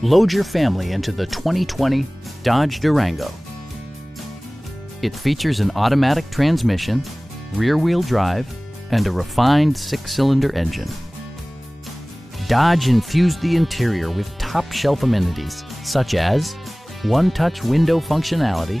Load your family into the 2020 Dodge Durango. It features an automatic transmission, rear-wheel drive, and a refined six-cylinder engine. Dodge infused the interior with top-shelf amenities such as one-touch window functionality,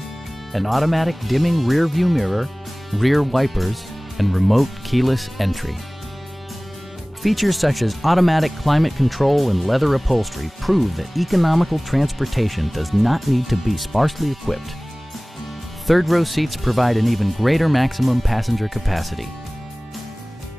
an automatic dimming rear-view mirror, rear wipers, and remote keyless entry. Features such as automatic climate control and leather upholstery prove that economical transportation does not need to be sparsely equipped. Third row seats provide an even greater maximum passenger capacity.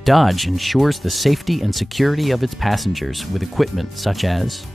Dodge ensures the safety and security of its passengers with equipment such as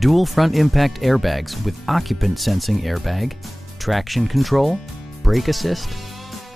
dual front impact airbags with occupant sensing airbag, traction control, brake assist,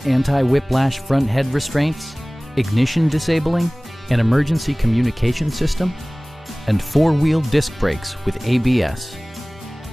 anti-whiplash front head restraints, ignition disabling, an emergency communication system, and four-wheel disc brakes with ABS.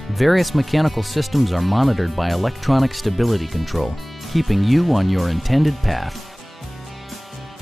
Various mechanical systems are monitored by electronic stability control, keeping you on your intended path.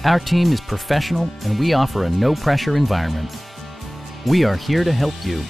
Our team is professional and we offer a no-pressure environment. We are here to help you